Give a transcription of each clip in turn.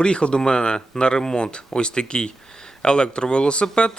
Приїхав до мене на ремонт ось такий електровелосипед.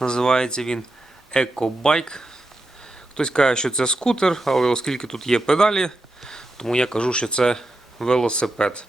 Називається він EcoBike. Хтось каже, що це скутер, але оскільки тут є педалі, тому я кажу, що це велосипед.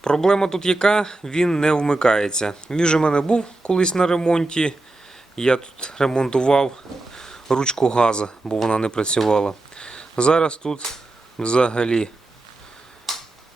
Проблема тут яка? Він не вмикається. Він же в мене був колись на ремонті. Я тут ремонтував ручку газа, бо вона не працювала. Зараз тут взагалі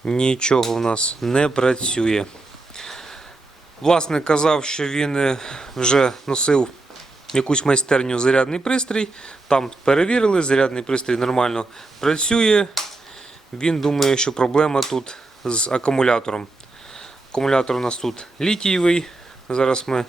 нічого в нас не працює. Власник казав, що він е, вже носив якусь майстерню зарядний пристрій. Там перевірили, зарядний пристрій нормально працює. Він думає, що проблема тут з акумулятором. Акумулятор у нас тут літієвий. Зараз ми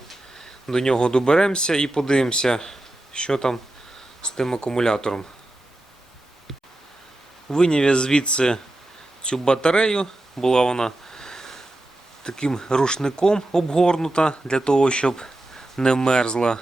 до нього доберемося і подивимося, що там з тим акумулятором. Виняв я звідси цю батарею. Була вона таким рушником обгорнута для того, щоб не мерзла.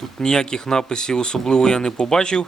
Тут ніяких написів особливо я не побачив,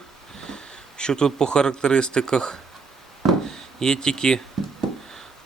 що тут по характеристиках. Є тільки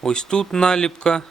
ось тут наліпка,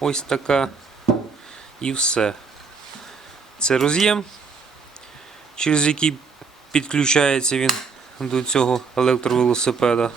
ось така і все. Це роз'єм, через який підключається він до цього електровелосипеда.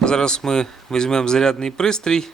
Зараз ми візьмемо зарядний пристрій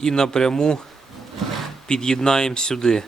і напряму під'єднаємо сюди.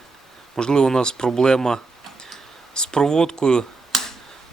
Можливо, у нас проблема з проводкою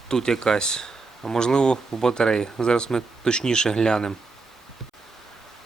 тут якась, а можливо в батареї. Зараз ми точніше глянемо.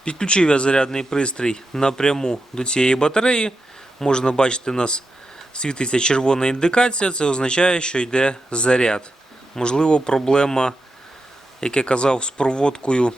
Підключив я зарядний пристрій напряму до цієї батареї. Можна бачити, у нас світиться червона індикація, це означає, що йде заряд. Можливо, проблема, як я казав, з проводкою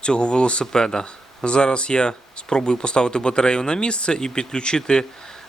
цього велосипеда. Зараз я спробую поставити батарею на місце і підключити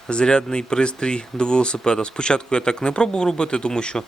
зарядний пристрій до велосипеда. Спочатку я так не пробував робити, тому що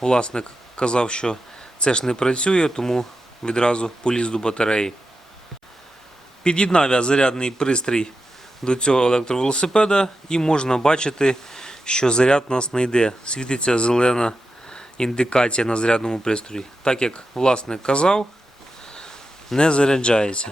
власник казав, що це ж не працює, тому відразу поліз до батареї. Під'єднав я зарядний пристрій до цього електровелосипеда і можна бачити, що заряд у нас не йде. Світиться зелена індикація на зарядному пристрої. Так як власник казав, не заряджається.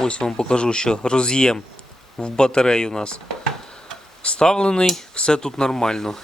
Ось вам покажу, що роз'єм в батареї у нас вставлений, все тут нормально.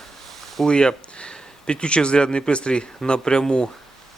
Коли я підключив зарядний пристрій напряму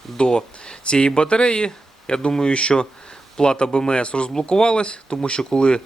до цієї батареї, я думаю, що плата БМС розблокувалась, тому що коли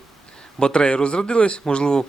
батарея розрядилась, можливо,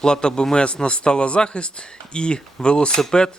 плата БМС настала захист і велосипед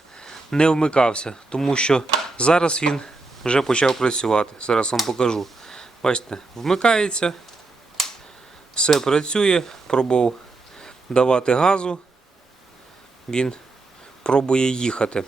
не вмикався, тому що зараз він вже почав працювати. Зараз вам покажу. Бачите, вмикається, все працює, пробував давати газу, він пробує їхати.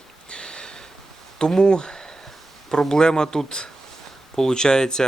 Тому проблема тут виходить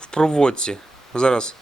в проводці. Зараз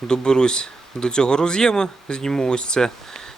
доберусь до цього роз'єму, зніму ось це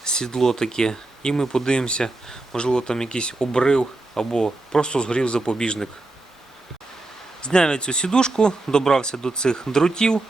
сідло таке, і ми подивимося, можливо, там якийсь обрив або просто згорів запобіжник. Зняв я цю сідушку, добрався до цих дротів.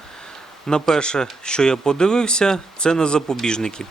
На перше, що я подивився, це на запобіжники.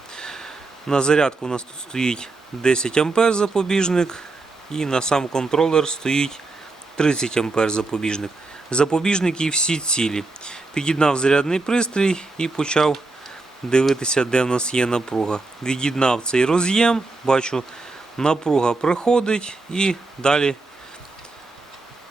На зарядку у нас тут стоїть 10 А запобіжник, і на сам контролер стоїть 30 А запобіжник. Запобіжники всі цілі. Під'єднав зарядний пристрій і почав дивитися, де в нас є напруга. Від'єднав цей роз'єм, бачу, напруга приходить і далі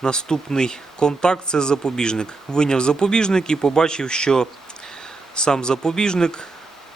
наступний контакт це запобіжник. Виняв запобіжник і побачив, що сам запобіжник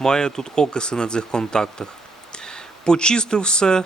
має тут окиси на цих контактах. Почистив все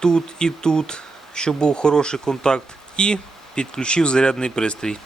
тут і тут, щоб був хороший контакт, і підключив зарядний пристрій.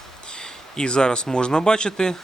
І зараз можна бачити,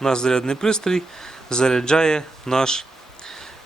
наш зарядний пристрій заряджає наш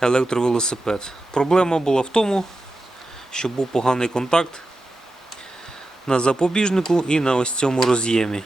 електровелосипед. Проблема була в тому, що був поганий контакт на запобіжнику і на ось цьому роз'ємі.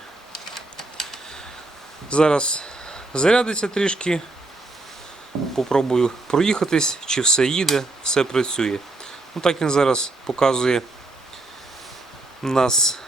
Зараз зарядиться трішки, попробую проїхатись, чи все їде, все працює. Ну Так він зараз показує у нас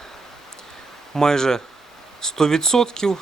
майже 100%.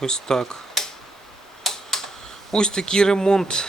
Ось так. Ось такий ремонт.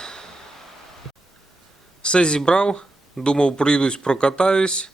Все зібрав, думав, приїдусь, прокатаюсь,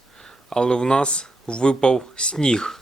але в нас випав сніг.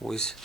Ось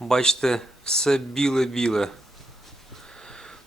бачите, все біле-біле.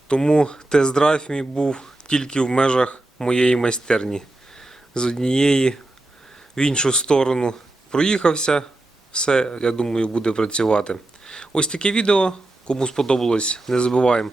Тому тест-драйв мій був тільки в межах моєї майстерні. З однієї в іншу сторону проїхався. Все, я думаю, буде працювати. Ось таке відео. Кому сподобалось, не забуваємо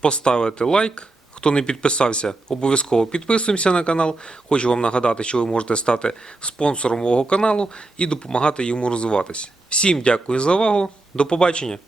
поставити лайк. Хто не підписався, обов'язково підписуємося на канал. Хочу вам нагадати, що ви можете стати спонсором мого каналу і допомагати йому розвиватися. Всім дякую за увагу. До побачення!